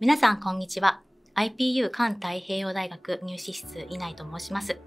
皆さんこんにちは。IPU 環太平洋大学入試室稲井と申します。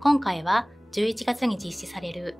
今回は11月に実施される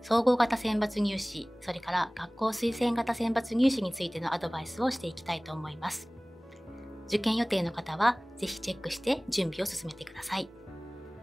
総合型選抜入試それから学校推薦型選抜入試についてのアドバイスをしていきたいと思います。受験予定の方はぜひチェックして準備を進めてください。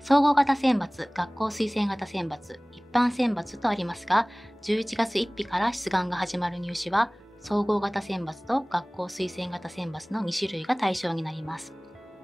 総合型選抜、学校推薦型選抜、一般選抜とありますが、11月1日から出願が始まる入試は、総合型選抜と学校推薦型選抜の2種類が対象になります。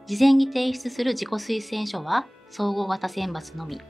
事前に提出する自己推薦書は総合型選抜のみ。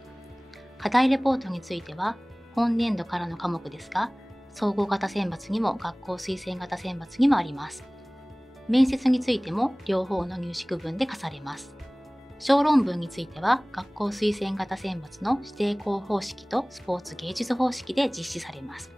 課題レポートについては本年度からの科目ですが、総合型選抜にも学校推薦型選抜にもあります。面接についても両方の入試区分で課されます。小論文については学校推薦型選抜の指定校方式とスポーツ芸術方式で実施されます。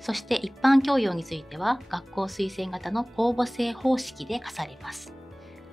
そして一般教養については学校推薦型の公募制方式で課されます。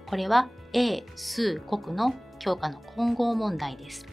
これは英、数、国の教科の混合問題です。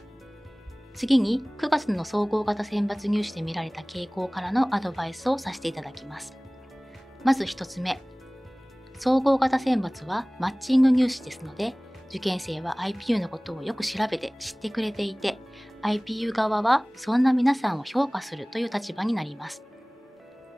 次に9月の総合型選抜入試で見られた傾向からのアドバイスをさせていただきます。まず1つ目。総合型選抜はマッチング入試ですので、受験生は IPU のことをよく調べて知ってくれていて、IPU 側はそんな皆さんを評価するという立場になります。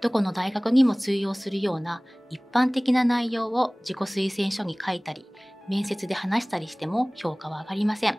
どこの大学にも通用するような一般的な内容を自己推薦書に書いたり、面接で話したりしても評価は上がりません。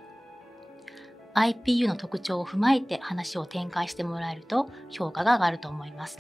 IPU の特徴を踏まえて話を展開してもらえると評価が上がると思います。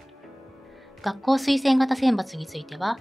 学校推薦型選抜については、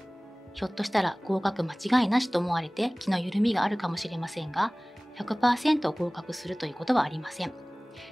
ひょっとしたら合格間違いなしと思われて気の緩みがあるかもしれませんが、100%合格するということはありません。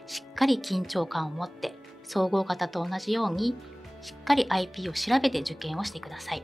しっかり緊張感を持って総合型と同じようにしっかり IP を調べて受験をしてください。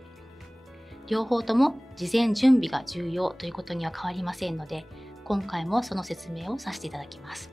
両方とも事前準備が重要ということには変わりませんので、今回もその説明をさせていただきます。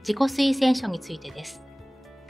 自己推薦書についてです。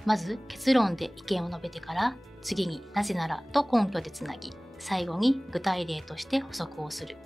まず結論で意見を述べてから、次になぜならと根拠でつなぎ、最後に具体例として補足をする。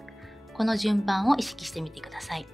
この順番を意識してみてください。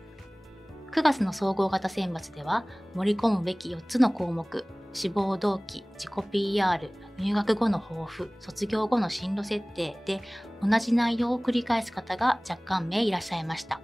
9月の総合型選抜では盛り込むべき4つの項目志望動機、自己 PR、入学後の抱負、卒業後の進路設定で同じ内容を繰り返す方が若干名いらっしゃいました。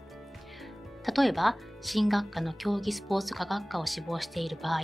例えば、進学科の競技スポーツ科学科を志望している場合、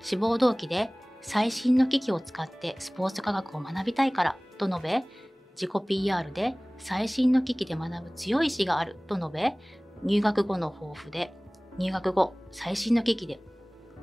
志望動機で最新の機器を使ってスポーツ科学を学びたいからと述べ、自己 PR で最新の機器で学ぶ強い意志があると述べ、入学後の抱負で入学後最新の機器で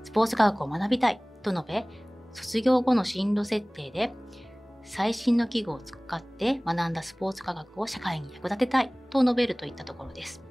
スポーツ科学を学びたいと述べ、卒業後の進路設定で最新の器具を使って学んだスポーツ科学を社会に役立てたいと述べるといったところです。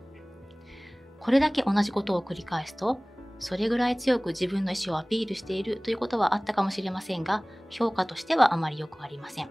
これだけ同じことを繰り返すと、それぐらい強く自分の意思をアピールしているということはあったかもしれませんが、評価としてはあまり良くありません。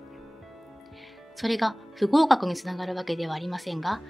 それが不合格につながるわけではありませんが、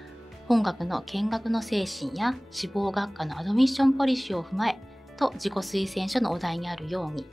本学の見学の精神や志望学科のアドミッションポリシーを踏まえ、と自己推薦書のお題にあるように、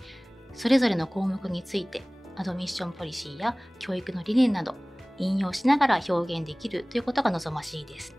それぞれの項目についてアドミッションポリシーや教育の理念など引用しながら表現できるということが望ましいです。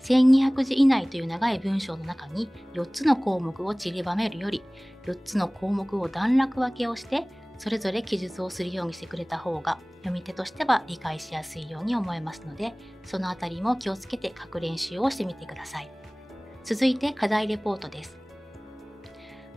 1200字以内という長い文章の中に4つの項目を散りばめるより4つの項目を段落分けをしてそれぞれ記述をするようにしてくれた方が読み手としては理解しやすいように思えますのでそのあたりも気をつけて書く練習をしてみてください。続いて課題レポートです。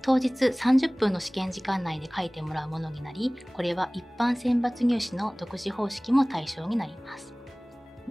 当日30分の試験時間内で書いてもらうものになり、これは一般選抜入試の独自方式も対象になります。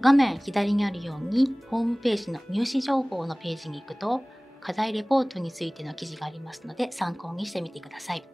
画面左にあるように、ホームページの入試情報のページに行くと、課題レポートについての記事がありますので参考にしてみてください。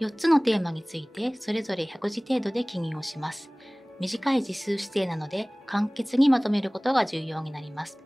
4つのテーマについてそれぞれ100字程度で記入をします。短い字数指定なので簡潔にまとめることが重要になります。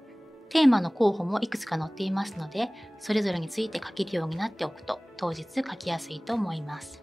テーマの候補もいくつか載っていますので、それぞれについて書けるようになっておくと、当日書きやすいと思います。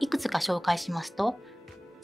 いくつか紹介しますと、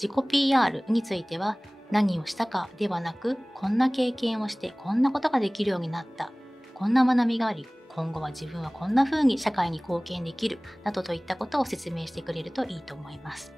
自己 PR については、何をしたかではなく、こんな経験をしてこんなことができるようになった、こんな学びがあり、今後は自分はこんな風に社会に貢献できる、などといったことを説明してくれるといいと思います。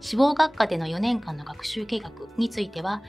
志望学科での4年間の学習計画については、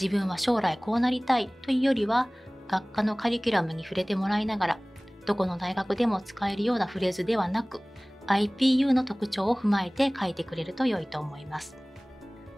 自分は将来こうなりたいというよりは、学科のカリキュラムに触れてもらいながら、どこの大学でも使えるようなフレーズではなく、IPU の特徴を踏まえて書いてくれると良いと思います。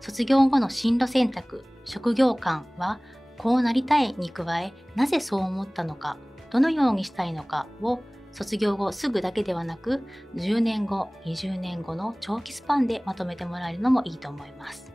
卒業後の進路選択、職業観はこうなりたいに加え、なぜそう思ったのか、どのようにしたいのかを卒業後すぐだけではなく、10年後、20年後の長期スパンでまとめてもらえるのもいいと思います。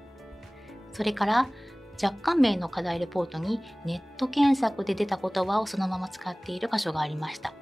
それから、若干名の課題レポートにネット検索で出た言葉をそのまま使っている箇所がありました。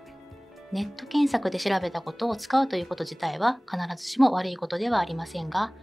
ネット検索で調べたことを使うということ自体は必ずしも悪いことではありませんが、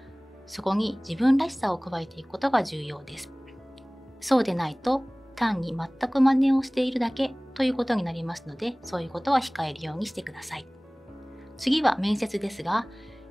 そこに自分らしさを加えていくことが重要です。そうでないと単に全く真似をしているだけということになりますので、そういうことは控えるようにしてください。次は面接ですが、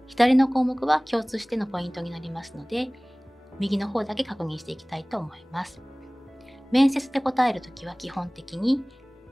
左の項目は共通してのポイントになりますので、右の方だけ確認していきたいと思います。面接で答えるときは基本的に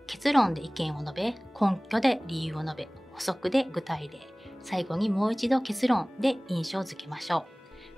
結論で意見を述べ、根拠で理由を述べ、補足で具体例、最後にもう一度結論で印象づけましょ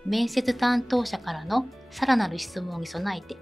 う。面接担当者からのさらなる質問に備えて、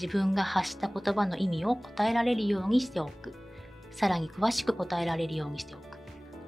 自分が発した言葉の意味を答えられるようにしておく。さらに詳しく答えられるようにしておく。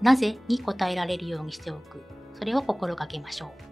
なぜに答えられるようにしておく。それを心がけましょう。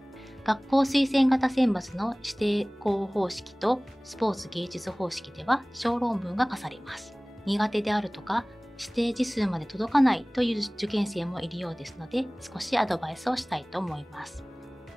学校推薦型選抜の指定校方式とスポーツ芸術方式では小論文が課されます。苦手であるとか指定字数まで届かないという受験生もいるようですので少しアドバイスをしたいと思います。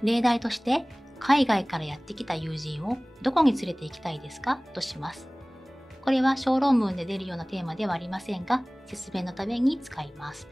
例題として海外からやってきた友人をどこに連れて行きたいですか？とします。これは小論文で出るようなテーマではありませんが、説明のために使います。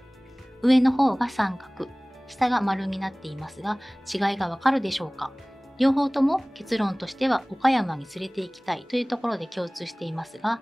上の方が三角、下が丸になっていますが、違いがわかるでしょうか？両方とも結論としては岡山に連れて行きたいというところで共通していますが、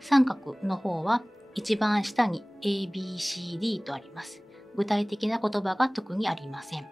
三角の方は一番下に ABCD とあります。具体的な言葉が特にありません。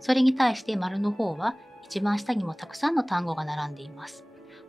それに対して丸の方は一番下にもたくさんの単語が並んでいます。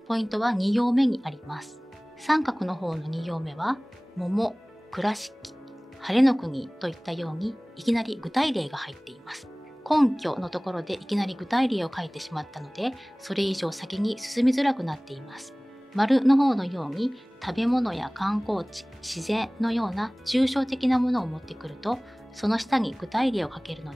ポイントは2行目にあります。三角の方の2行目は、桃、倉敷、晴れの国といったようにいきなり具体例が入っています。根拠のところでいきなり具体例を書いてしまったので、それ以上先に進みづらくなっています。丸の方のように食べ物や観光地、自然のような抽象的なものを持ってくると、その下に具体例を書けるの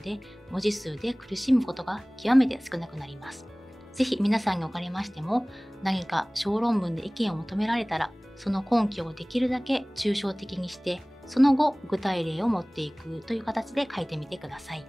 で、文字数で苦しむことが極めて少なくなります。ぜひ皆さんにおかれましても、何か小論文で意見を求められたら、その根拠をできるだけ抽象的にして、その後具体例を持っていくという形で書いてみてください。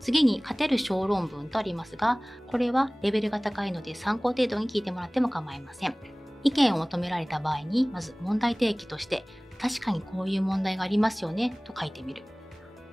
次に勝てる小論文とありますが、これはレベルが高いので参考程度に聞いてもらっても構いません。意見を求められた場合に、まず問題提起として、確かにこういう問題がありますよねと書いてみる。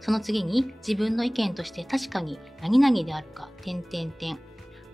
その次に自分の意見として確かに何々であるか、点々点。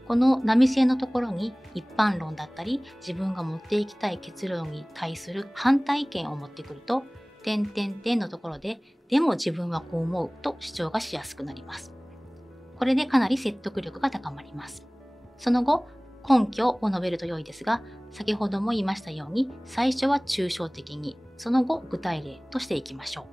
この波線のところに一般論だったり自分が持っていきたい結論に対する反対意見を持ってくると点々点のところで、でも自分はこう思うと主張がしやすくなります。これでかなり説得力が高まります。その後、根拠を述べると良いですが、先ほども言いましたように、最初は抽象的に、その後具体例としていきましょう。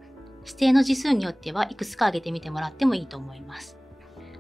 指定の字数によってはいくつか挙げてみてもらってもいいと思います。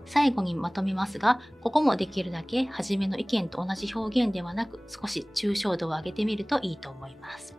最後にまとめますが、ここもできるだけ初めの意見と同じ表現ではなく、少し抽象度を上げてみるといいと思います。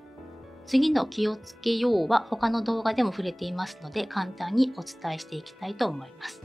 次の気をつけようは他の動画でも触れていますので簡単にお伝えしていきたいと思います。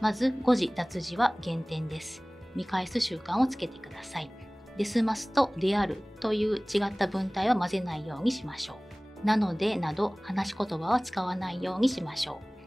まず誤字脱字は減点です。見返す習慣をつけてください。デスマスとであるという違った文体は混ぜないようにしましょう。なのでなど話し言葉は使わないようにしましょう。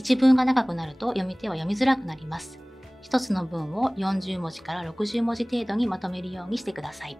一文が長くなると読み手は読みづらくなります。一つの文を40文字から60文字程度にまとめるようにしてください。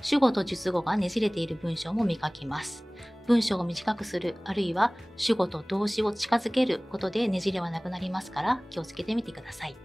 主語と述語がねじれている文章も見かけます。文章を短くする、あるいは主語と動詞を近づけることでねじれはなくなりますから気をつけてみてください。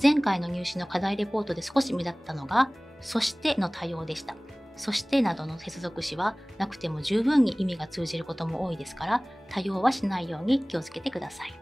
前回の入試の課題レポートで少し目立ったのが、そしての多用でした。そしてなどの接続詞はなくても十分に意味が通じることも多いですから、多用はしないように気をつけてください。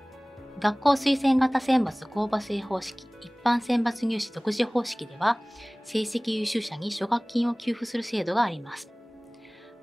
学校推薦型選抜公募制方式、一般選抜入試独自方式では、成績優秀者に奨学金を給付する制度があります。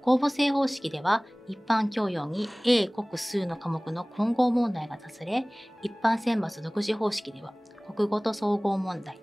公募制方式では、一般教養に A 国数の科目の混合問題が出され、一般選抜独自方式では、国語と総合問題、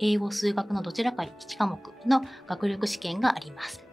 英語、数学のどちらか1科目の学力試験があります。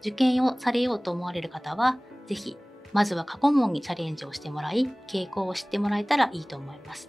受験をされようと思われる方は、ぜひまずは過去問にチャレンジをしてもらい、傾向を知ってもらえたらいいと思います。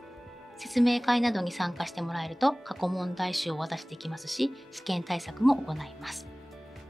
説明会などに参加してもらえると過去問題集を渡してきますし、試験対策も行います。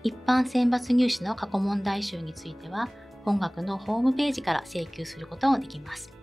一般選抜入試の過去問題集については、本学のホームページから請求することもできます。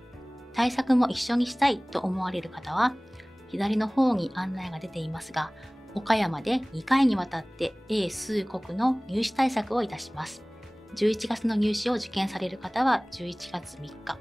対策も一緒にしたいと思われる方は、左の方に案内が出ていますが、岡山で2回にわたって英数国の入試対策をいたします。11月の入試を受験される方は11月3日、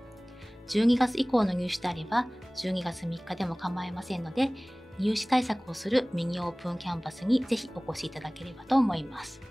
12月以降の入試であれば12月3日でも構いませんので、入試対策をするミニオープンキャンパスにぜひお越しいただければと思います。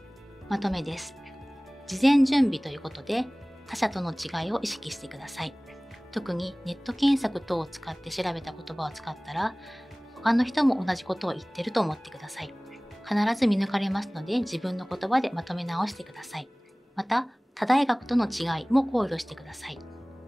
まとめです。事前準備ということで他者との違いを意識してください。特にネット検索等を使って調べた言葉を使ったら他の人も同じことを言ってると思ってください。必ず見抜かれますので自分の言葉でまとめ直してください。また、他大学との違いも考慮してください。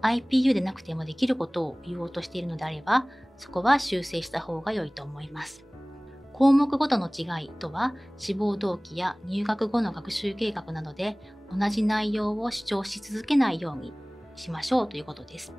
IPU でなくてもできることを言おうとしているのであれば、そこは修正した方が良いと思います。項目ごとの違いとは、志望動機や入学後の学習計画などで同じ内容を主張し続けないようにしましょうということです。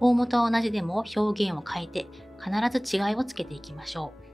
大元は同じでも表現を変えて必ず違いをつけていきましょう。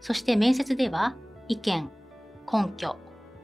そして面接では意見、根拠、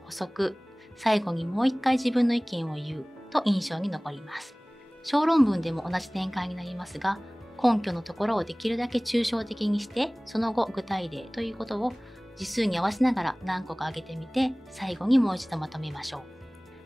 補足、最後にもう一回自分の意見を言うと印象に残ります。小論文でも同じ展開になりますが、根拠のところをできるだけ抽象的にして、その後具体例ということを字数に合わせながら何個か挙げてみて、最後にもう一度まとめましょう。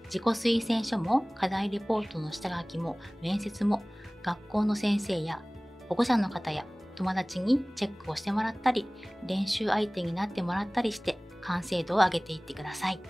自己推薦書も課題レポートの下書きも面接も学校の先生や保護者の方や友達にチェックをしてもらったり練習相手になってもらったりして完成度を上げていってください。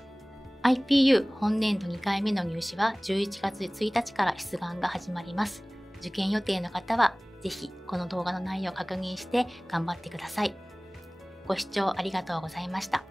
IPU 本年度2回目の入試は11月1日から出願が始まります。受験予定の方はぜひこの動画の内容を確認して頑張ってください。ご視聴ありがとうございました。